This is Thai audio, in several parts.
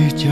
ที่ใจ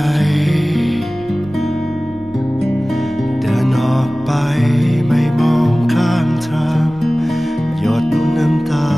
เดินออกไปไม่มองข้างทางหยดน้ำตา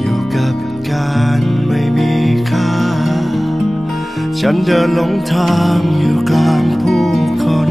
อยู่กับการไม่มีค่า ฉันเดินหลงทางอยู่กลางผู้คน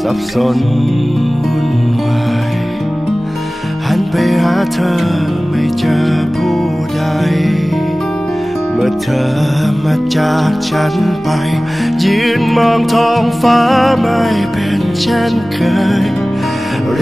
สับสนวุ่นวาย หันไปหาเธอไม่เจอ เธอมาจากฉันไป ยืนมองท้องฟ้าไม่เป็นเช่นเคย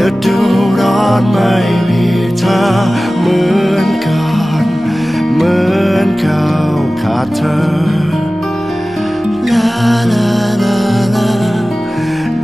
ฤดูร้อนไม่มีเธอเหมือนก่อนเหมือนเขาขาดเธอลาลาลาลา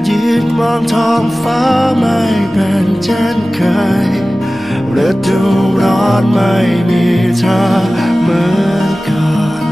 ยืนมองท้องฟ้าไม่เป็นเช่นเคย ฤดูร้อนไม่มีเธอเหมือนก่อน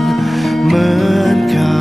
เหมือนเขา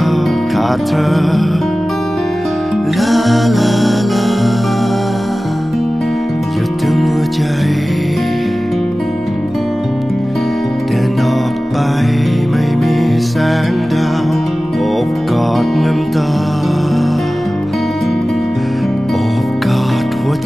ขาดเธอ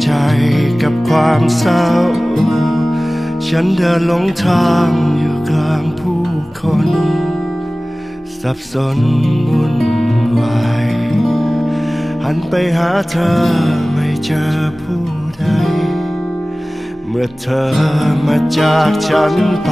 ใจกับความเศร้า ฉันเดินหลงทางอยู่กลางผู้คน สับสนวุ่นวาย หันไปหาเธอไม่เจอผู้ใด เมื่อเธอมาจากฉันไป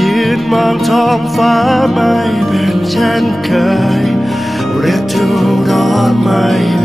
ยืนมองท้องฟ้าไม่เป็นเช่นเคยฤดูร้อนไม่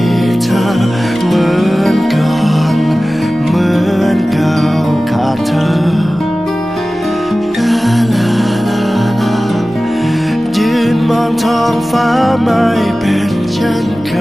องท้องฟ้าไม่เป็นเช่นเค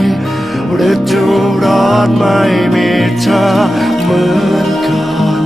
ยฤดูร้อนไม่มีเธอเหมือนก่อน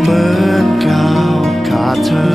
เหมือนเก่าขาดเธอ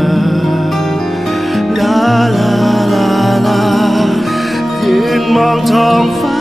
ลาลาลาลายืนมองท้องฟ้า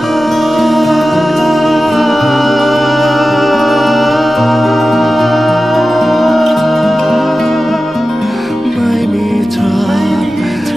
ไม่มีเธอ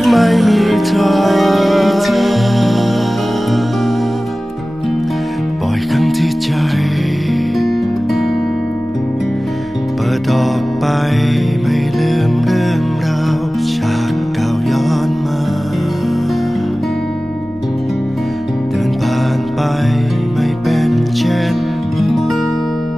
ไม่มี เธอบ่อยครั้งที่ใจ เปิดออกไปไม่ลืมเรื่องราวฉากเก่าย้อนมา เดินผ่านไปไม่เป็นเช่น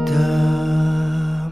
เดิม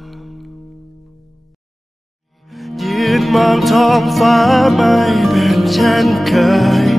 ยืนมองท้องฟ้าไม่เป็น เช่นเคย